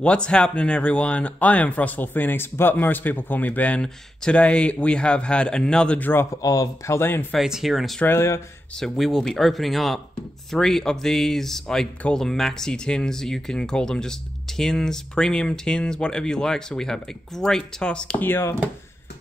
What's happening, everyone? I am Frostfall Phoenix, but most people call me Ben. Today, we have had another drop of Paldean Fates here in Australia, so we will be opening up three of these. I call them maxi tins. You can call them just tins, premium tins, whatever you like. So we have a great tusk here.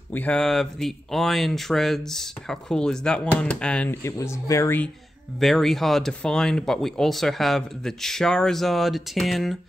We have the Iron Treads. How cool is that one? And it was very, very hard to find, but we also have the Charizard tin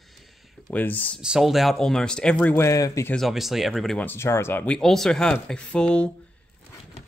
was sold out almost everywhere because obviously everybody wants a Charizard. We also have a full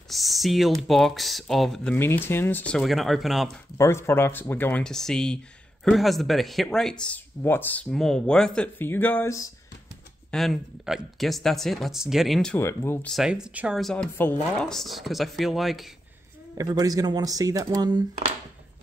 sealed box of the mini tins. So we're going to open up both products. We're going to see who has the better hit rates, what's more worth it for you guys. And I guess that's it. Let's get into it. We'll save the Charizard for last because I feel like everybody's going to want to see that one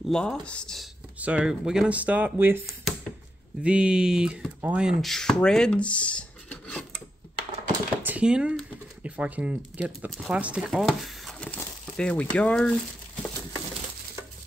last. So we're going to start with the Iron Treads tin. If I can get the plastic off. There we go.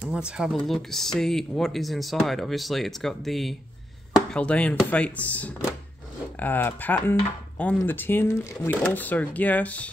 And let's have a look, see what is inside. Obviously, it's got the Paldean Fates uh, pattern on the tin. We also get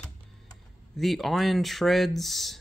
the Iron Treads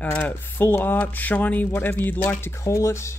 uh, full art, shiny, whatever you'd like to call it.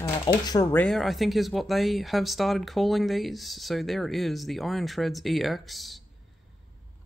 Uh, ultra rare, I think, is what they have started calling these. So there it is, the Iron Treads EX.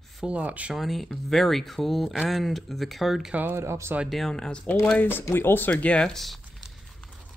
Full art shiny, very cool. And the code card upside down as always. We also get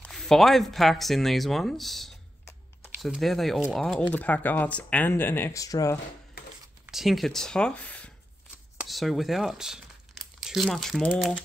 five packs in these ones. So there they all are, all the pack arts and an extra Tinkatuff. So without too much more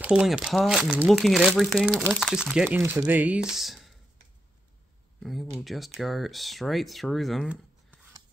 pulling apart and looking at everything, let's just get into these. We will just go straight through them.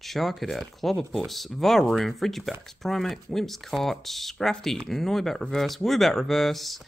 Charcadet, Clobbopus, Varoom, Frigibax, Primeape, Whimsicott, Scrafty, Noibat Reverse, Woobat Reverse,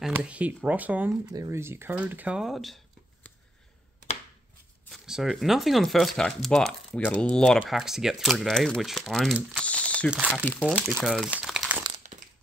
and a Heat Rotom. There is your code card. So nothing on the first pack, but we got a lot of packs to get through today, which I'm super happy for because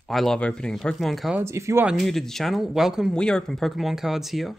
I love opening Pokemon cards. If you are new to the channel, welcome. We open Pokemon cards here.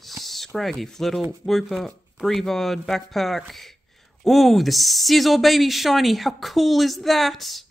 Scraggy, Flittle, Wooper, Greavard, Backpack. Ooh, the Scizor Baby Shiny. How cool is that?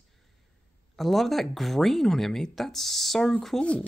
I love that green on him. That's so cool.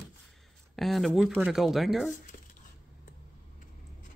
And a Wooper and a Goldango.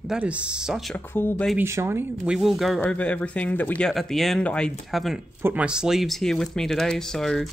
That is such a cool baby shiny. We will go over everything that we get at the end. I haven't put my sleeves here with me today, so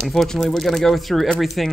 Unfortunately, we're going to go through everything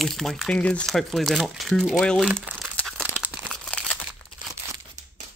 with my fingers. Hopefully they're not too oily.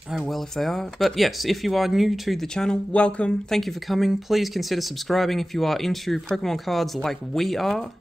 Oh well if they are. But yes, if you are new to the channel, welcome. Thank you for coming. Please consider subscribing if you are into Pokemon cards like we are.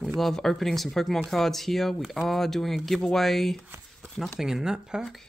We love opening some Pokemon cards here. We are doing a giveaway. Nothing in that pack.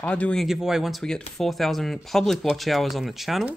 Are doing a giveaway once we get 4,000 public watch hours on the channel.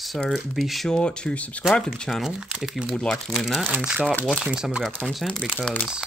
So be sure to subscribe to the channel if you would like to win that and start watching some of our content because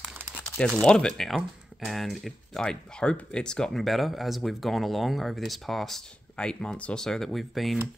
there's a lot of it now and it, I hope it's gotten better as we've gone along over this past eight months or so that we've been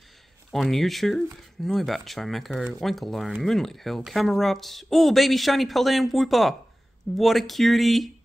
on YouTube. Noibat, Chimecho, Oinkologne, Moonlit Hill, Camerupt. Oh, baby shiny Paldean Wooper! What a cutie!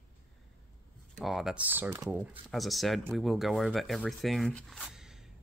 Oh, that's so cool. As I said, we will go over everything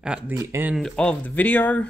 at the end of the video.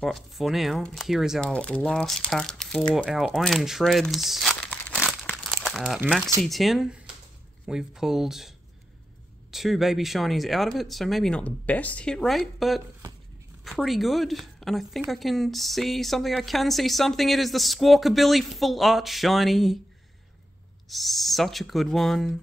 But for now, here is our last pack for our Iron Treads uh, Maxi Tin. We've pulled two Baby Shinies out of it, so maybe not the best hit rate, but pretty good. And I think I can see something. I can see something. It is the Squawkabilly Full Art Shiny. Such a good one.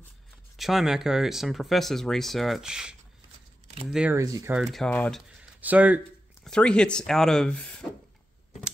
Chimecho, some Professor's Research. There is your code card. So three hits out of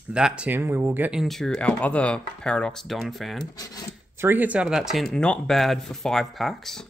that tin. We will get into our other Paradox Don fan. Three hits out of that tin, not bad for five packs.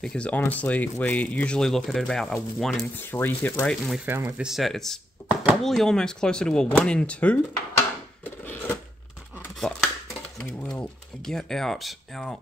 Because honestly, we usually look at about a one in three hit rate, and we found with this set it's probably almost closer to a one in two. But we will get out our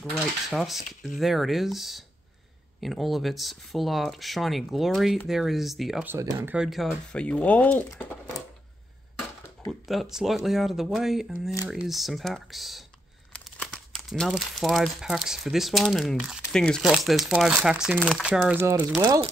great tusk. There it is in all of its full art shiny glory. There is the upside down code card for you all. Put that slightly out of the way, and there is some packs. Another five packs for this one, and fingers crossed there's five packs in with Charizard as well.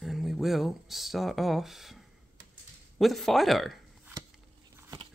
And we will start off with a Fidough.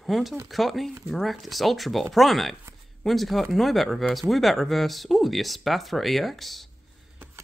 Haunter, Cottonee, Maractus, Ultra Ball, Primeape, Whimsicott, Noibat Reverse, Woobat Reverse, ooh, the Espathra EX.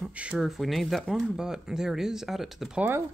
Not sure if we need that one, but there it is. Add it to the pile.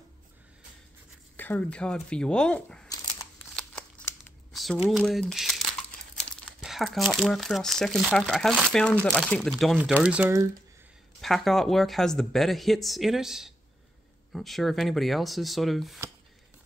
Code card for you all. Edge pack artwork for our second pack. I have found that I think the Dondozo pack artwork has the better hits in it. Not sure if anybody else has sort of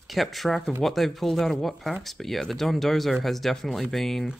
kept track of what they've pulled out of what packs, but yeah, the Dondozo has definitely been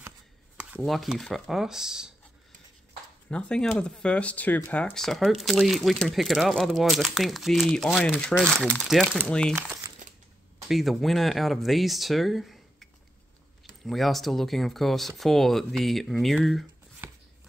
lucky for us. Nothing out of the first two packs, so hopefully we can pick it up. Otherwise, I think the Iron Treads will definitely be the winner out of these two. We are still looking, of course, for the Mew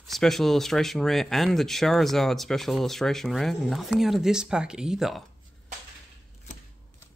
Special Illustration Rare and the Charizard Special Illustration Rare. Nothing out of this pack either.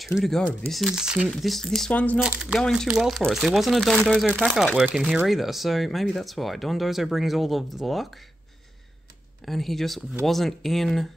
Two to go. This is this this one's not going too well for us. There wasn't a Dondozo pack artwork in here either, so maybe that's why. Dondozo brings all of the luck and he just wasn't in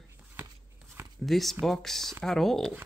this box at all.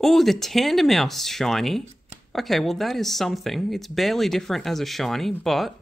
Oh, the Tandemaus shiny. Okay, well that is something. It's barely different as a shiny, but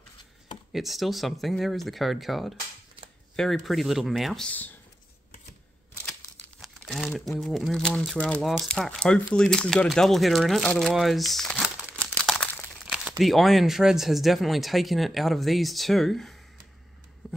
it's still something. There is the code card. Very pretty little mouse. And we will move on to our last pack. Hopefully this has got a double hitter in it, otherwise the Iron Treads has definitely taken it out of these two.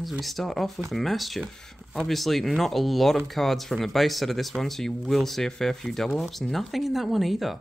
As we start off with the Maschiff. Obviously, not a lot of cards from the base set of this one, so you will see a fair few double ups. Nothing in that one either.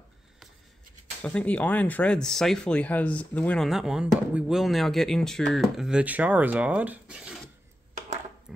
So I think the Iron Treads safely has the win on that one, but we will now get into the Charizard.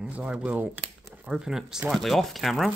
As I will open it slightly off camera.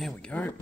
There we go.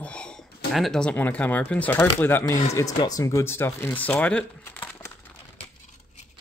Oh, and it doesn't want to come open, so hopefully that means it's got some good stuff inside it.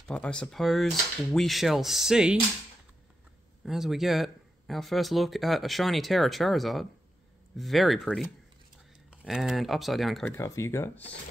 But I suppose we shall see as we get our first look at a shiny Tera Charizard. Very pretty. And upside down code card for you guys.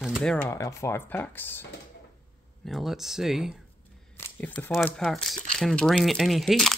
And there are our five packs. Now let's see if the five packs can bring any heat.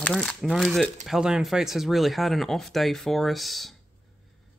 I don't know that Paldean Fates has really had an off day for us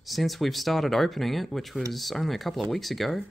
since we've started opening it, which was only a couple of weeks ago.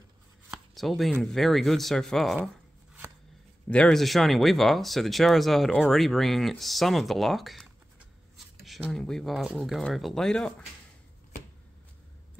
It's all been very good so far. There is a Shiny Weavile, so the Charizard already bringing some of the luck. Shiny Weavile will go over later.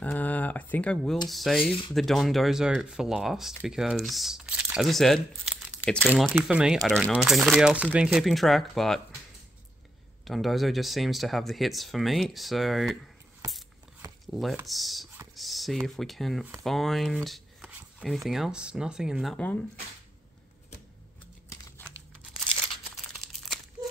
Uh, I think I will save the Dondozo for last because, as I said, it's been lucky for me. I don't know if anybody else has been keeping track, but Dondozo just seems to have the hits for me, so let's see if we can find anything else. Nothing in that one.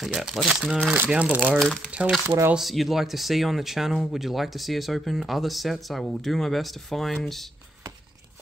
But yeah, let us know down below. Tell us what else you'd like to see on the channel. Would you like to see us open other sets? I will do my best to find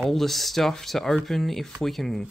older stuff to open if we can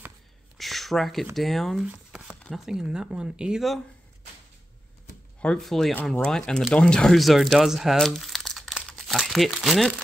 track it down. Nothing in that one either. Hopefully I'm right and the Dondozo does have a hit in it.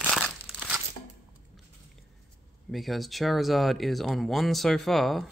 Because Charizard is on one so far.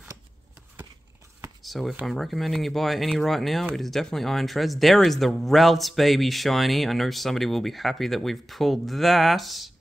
So if I'm recommending you buy any right now, it is definitely Iron Treads. There is the Ralts Baby Shiny. I know somebody will be happy that we've pulled that.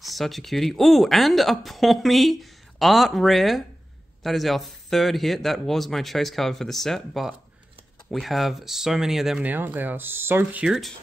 Such a cutie. Oh, and a Pawmi Art Rare. That is our third hit. That was my chase card for the set, but we have so many of them now. They are so cute,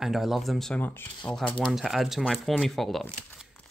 and I love them so much. I'll have one to add to my Pawmi folder.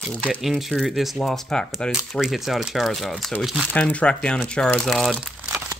We'll get into this last pack, but that is three hits out of Charizard. So if you can track down a Charizard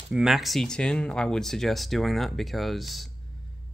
Maxi Tin, I would suggest doing that because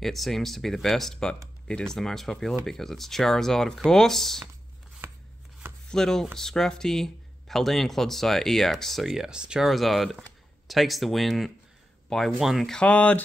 it seems to be the best, but it is the most popular because it's Charizard, of course. Flittle, Scrafty, Paldean Clodsire EX. So yes, Charizard takes the win by one card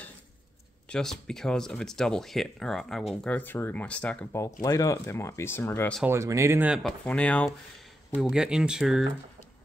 just because of its double hit. All right, I will go through my stack of bulk later. There might be some reverse holos we need in there, but for now, we will get into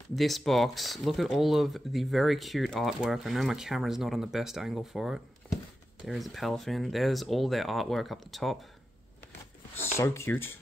this box. Look at all of the very cute artwork. I know my camera is not on the best angle for it. There is a Palafin. There's all their artwork up the top. So cute.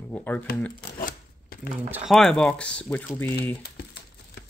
We will open the entire box, which will be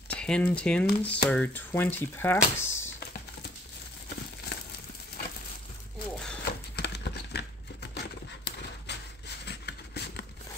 10 tins, so 20 packs.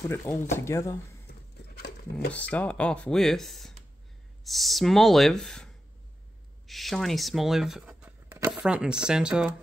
Put it all together. And we'll start off with Smoliv. Shiny Smoliv, front and center.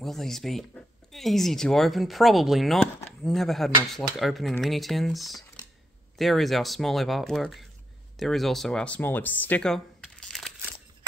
Will these be easy to open? Probably not. Never had much luck opening mini tins. There is our Smoliv artwork. There is also our Smoliv sticker.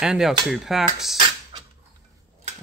And our two packs.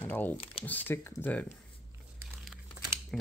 And I'll stick the...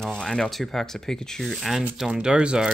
Oh, and our two packs of Pikachu and Dondozo.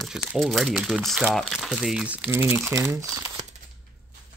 Which is already a good start for these mini tins.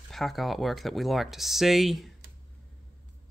Pack artwork that we like to see.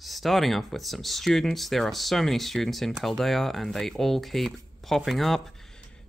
Starting off with some students. There are so many students in Paldea and they all keep popping up.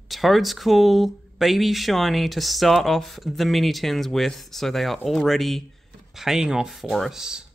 Toedscool, Baby Shiny to start off the mini tins with, so they are already paying off for us.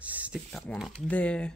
Stick that one up there.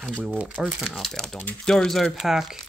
And we will open up our Dondozo pack.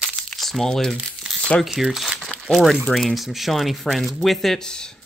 Smoliv, so cute. Already bringing some shiny friends with it.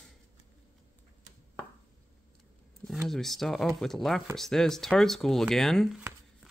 As we start off with Lapras, there's Toedscool again.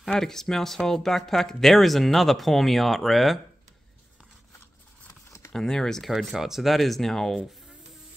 Atticus Maushold backpack. There is another Pawmi art rare. And there is a code card. So that is now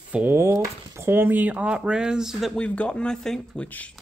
four Pawmi art rares that we've gotten, I think, which...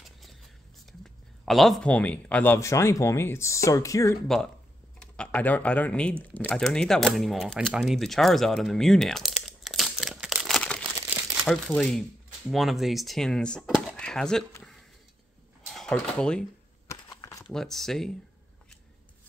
I love Pawmi. I love shiny Pawmi. It's so cute, but I don't I don't need I don't need that one anymore. I, I need the Charizard and the Mew now. Hopefully one of these tins has it. Hopefully. Let's see.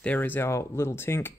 There is our little Tink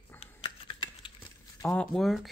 artwork.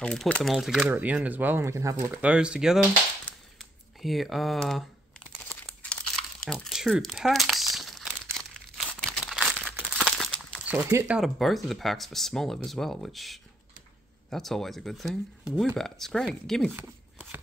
I will put them all together at the end as well and we can have a look at those together. Here are our two packs. So a hit out of both of the packs for Smoliv as well, which that's always a good thing. Woobat, Scrag, gimme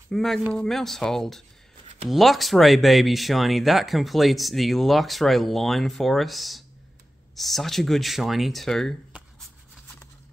Magma Maushold. Luxray Baby Shiny. That completes the Luxray line for us. Such a good shiny too.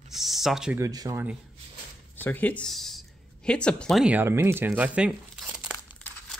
Such a good shiny. So hits hits are plenty out of mini tins. I think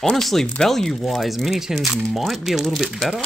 honestly value wise mini tins might be a little bit better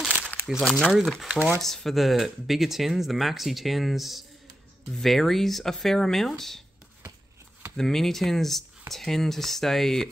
because I know the price for the bigger tins, the maxi tins varies a fair amount. The mini tins tend to stay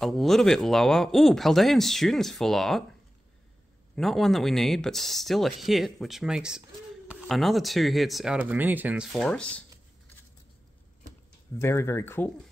a little bit lower. Ooh, Paldean Students full art. Not one that we need, but still a hit, which makes another two hits out of the mini tins for us. Very, very cool.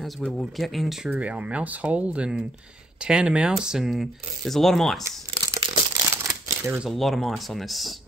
As we will get into our Maushold and Tandemaus, and there's a lot of mice. There is a lot of mice on this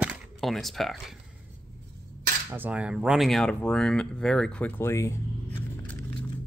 on this pack. As I am running out of room very quickly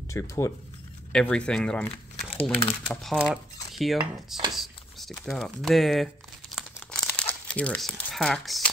to put everything that I'm pulling apart here. Let's just stick that up there. Here are some packs.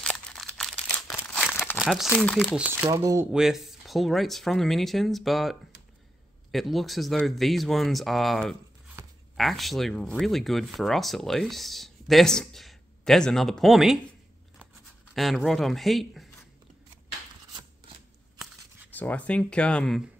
I have seen people struggle with pull rates from the mini tins, but it looks as though these ones are actually really good for us at least. There's there's another Pawmi and Rotom Heat. So I think um,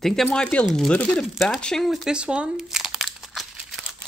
think there might be a little bit of batching with this one.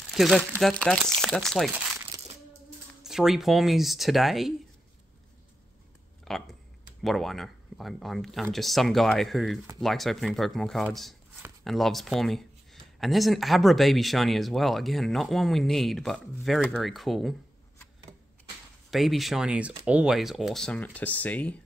Because that, that, that's, that's like three Pawmis today. Uh, what do I know? I'm, I'm, I'm just some guy who likes opening Pokemon cards and loves Pawmi. And there's an Abra Baby Shiny as well. Again, not one we need, but very, very cool. Baby Shiny is always awesome to see.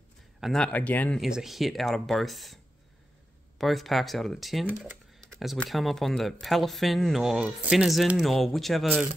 And that, again, is a hit out of both both packs out of the tin as we come up on the Palafin or Finizen or whichever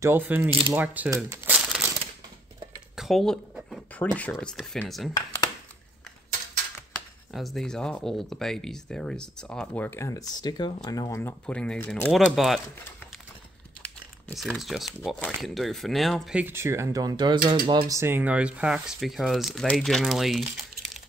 dolphin you'd like to call it. Pretty sure it's the Finizen. As these are all the babies. There is its artwork and its sticker. I know I'm not putting these in order, but this is just what I can do for now. Pikachu and Dondozo, love seeing those packs because they generally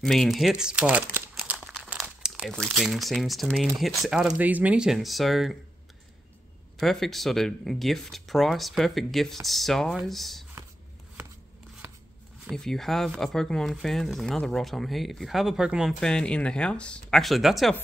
mean hits, but everything seems to mean hits out of these mini tins. So perfect sort of gift price, perfect gift size. If you have a Pokemon fan, there's another Rotom here. If you have a Pokemon fan in the house, actually that's our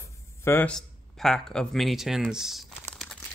first pack of mini tins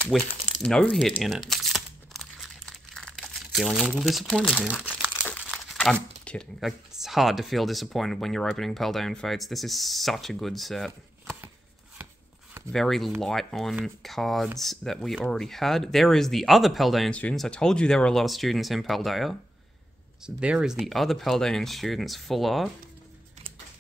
with no hit in it. Feeling a little disappointed now. I'm kidding. Like, It's hard to feel disappointed when you're opening Paldean Fates. This is such a good set. Very light on cards that we already had. There is the other Paldean students. I told you there were a lot of students in Paldea. So there is the other Paldean students full art.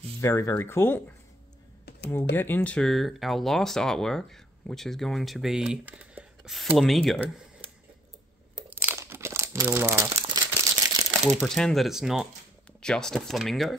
Very, very cool. And we'll get into our last artwork, which is going to be Flamigo. We'll, uh, we'll pretend that it's not just a flamingo,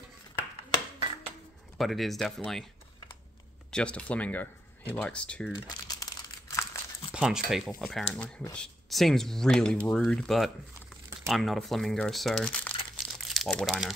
but it is definitely just a flamingo. He likes to punch people, apparently, which seems really rude, but I'm not a flamingo, so what would I know?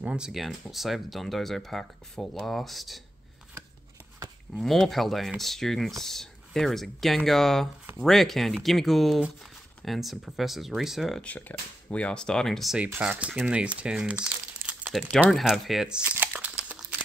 Once again, we'll save the Dondozo pack for last. More Paldean students. There is a Gengar, Rare Candy Gimmighoul, and some Professor's Research. Okay, we are starting to see packs in these tins that don't have hits.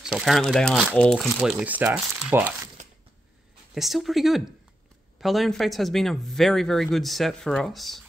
So apparently they aren't all completely stacked, but they're still pretty good. Paldean Fates has been a very, very good set for us.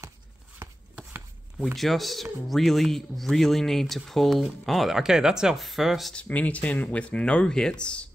We just really, really need to pull... Oh, okay, that's our first mini tin with no hits.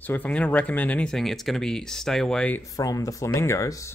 So if I'm going to recommend anything, it's going to be stay away from the flamingos.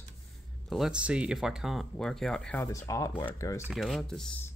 But let's see if I can't work out how this artwork goes together. This,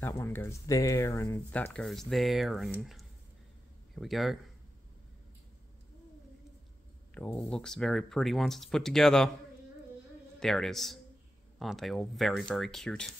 that one goes there, and that goes there, and here we go. It all looks very pretty once it's put together. There it is. Aren't they all very, very cute?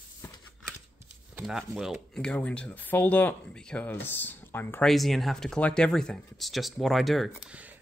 And that will go into the folder because I'm crazy and have to collect everything. It's just what I do.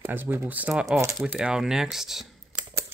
As we will start off with our next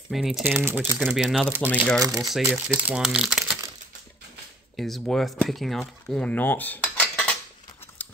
mini tin, which is going to be another flamingo. We'll see if this one is worth picking up or not.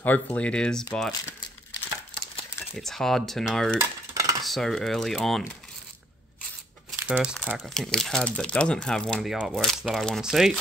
Hopefully it is, but it's hard to know so early on. First pack I think we've had that doesn't have one of the artworks that I want to see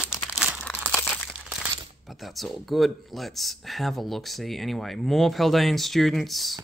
but that's all good. Let's have a look-see. Anyway, more Paldean students.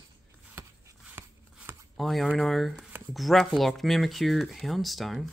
Iono, Grapploct, Mimikyu, Houndstone.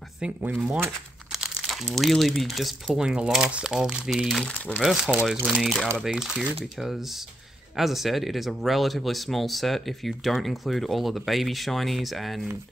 I think we might really be just pulling the last of the reverse holos we need out of these few because, as I said, it is a relatively small set if you don't include all of the baby shinies and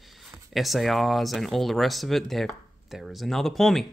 SARs and all the rest of it. There, there is another Pawmi.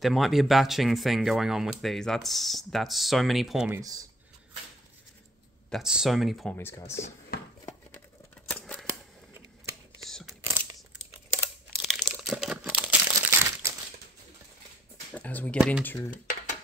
There might be a batching thing going on with these. That's that's so many Pawmis. That's so many Pawmis, guys. So many As we get into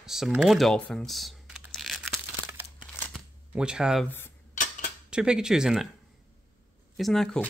some more dolphins, which have two Pikachus in there. Isn't that cool?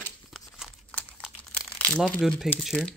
Love good Pikachu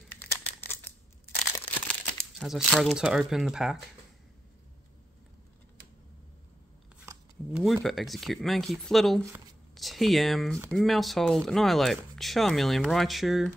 as I struggle to open the pack. Wooper, Execute, Mankey, Flittle, TM, Maushold, Annihilape, Charmeleon, Raichu.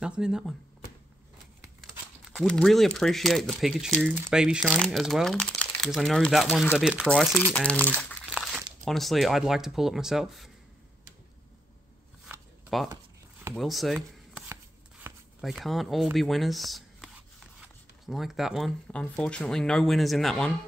Nothing in that one. Would really appreciate the Pikachu Baby Shiny as well, because I know that one's a bit pricey, and honestly, I'd like to pull it myself. But, we'll see. They can't all be winners. Like that one. Unfortunately, no winners in that one.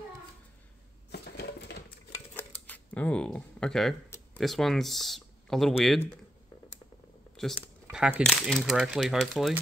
Oh, okay. This one's a little weird. Just packaged incorrectly, hopefully.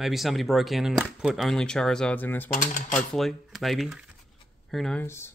Maybe somebody broke in and put only Charizards in this one. Hopefully. Maybe. Who knows?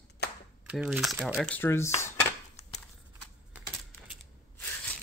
There is our extras.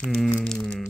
Hmm.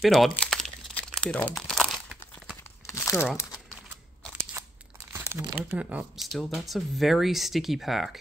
Bit odd. Bit odd. It's alright. We'll open it up still. That's a very sticky pack.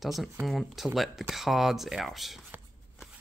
Doesn't want to let the cards out,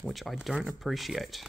which I don't appreciate.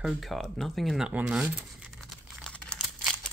Code card. Nothing in that one though.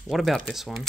what about this one?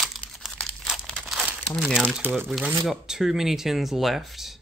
Coming down to it, we've only got two mini tins left.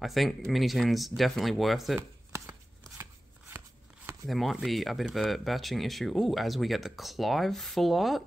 I think mini tins definitely worth it. There might be a bit of a batching issue. Ooh, as we get the Clive full art.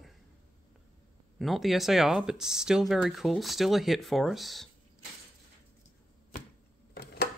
Not the SAR, but still very cool. Still a hit for us.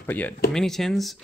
But yeah, mini tins,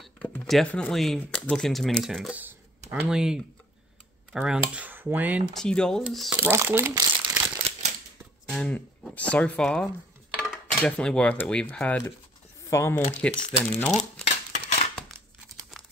definitely look into mini tins. Only around $20 roughly. And so far, definitely worth it. We've had far more hits than not.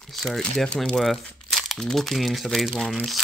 So definitely worth looking into these ones,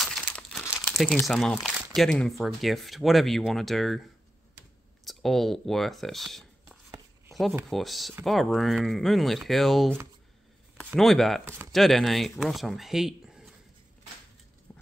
picking some up, getting them for a gift, whatever you want to do. It's all worth it. Clobbopus, Varoom, Moonlit Hill, Noibat, Dedenne, Rotom Heat.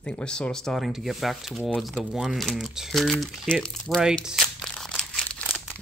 Think we're sort of starting to get back towards the 1 in 2 hit rate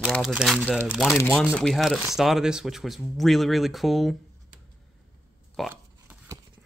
rather than the 1 in 1 that we had at the start of this, which was really, really cool. But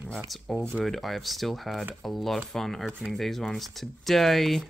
that's all good. I have still had a lot of fun opening these ones today.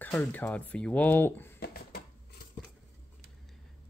Code card for you all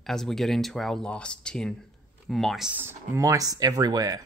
as we get into our last tin. Mice. Mice everywhere.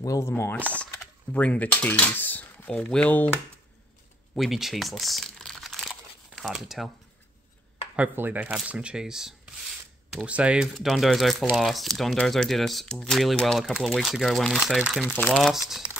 Will the mice bring the cheese? Or will we be cheeseless? Hard to tell. Hopefully they have some cheese. We'll save Dondozo for last. Dondozo did us really well a couple of weeks ago when we saved him for last.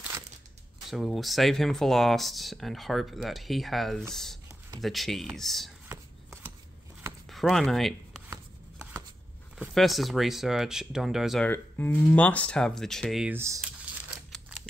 So we will save him for last and hope that he has the cheese. Primeape. Professor's research. Dondozo must have the cheese.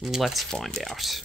Let's find out.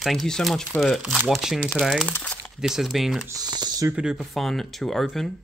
Thank you so much for watching today. This has been super duper fun to open.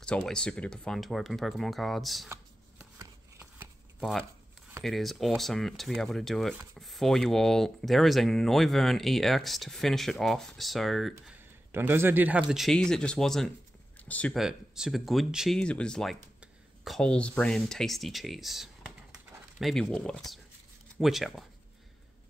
It's always super duper fun to open Pokemon cards. But it is awesome to be able to do it for you all. There is a Noivern EX to finish it off. So Dondozo did have the cheese. It just wasn't super super good cheese. It was like Coles brand tasty cheese. Maybe Woolworths. Whichever.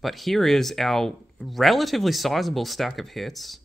But here is our relatively sizable stack of hits.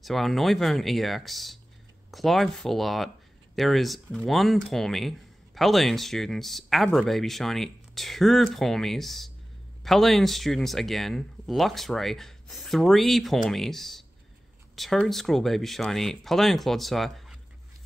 So our Noivern EX, Clive Full Art, there is one Pawmi, Paldean Students, Abra Baby Shiny, two Pawmis, Paldean Students again, Luxray, three Pawmis, Toedscruel Baby Shiny, Paldean Clodsire,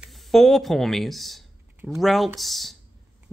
four Pawmis, Ralts,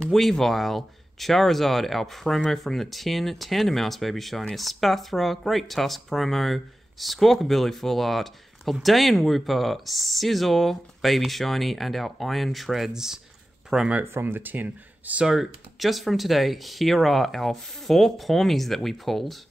Weavile, Charizard, our promo from the tin, Tandemaus Baby Shiny, Spathra, Great Tusk promo, Squawkabilly Full Art, Paldean Wooper, Scizor, Baby Shiny, and our Iron Treads promo from the tin. So, just from today, here are our four Pawmis that we pulled.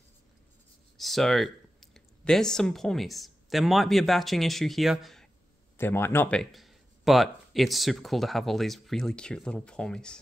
So, there's some Pawmis. There might be a batching issue here, there might not be. But it's super cool to have all these really cute little Pawmis.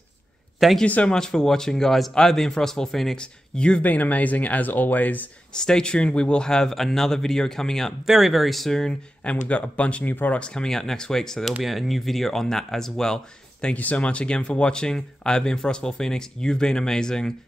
Thank you so much for watching, guys. I've been Frostfall Phoenix. You've been amazing as always. Stay tuned. We will have another video coming out very, very soon. And we've got a bunch of new products coming out next week. So there'll be a new video on that as well. Thank you so much again for watching. I've been Frostfall Phoenix. You've been amazing.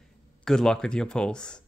Good luck with your pulls.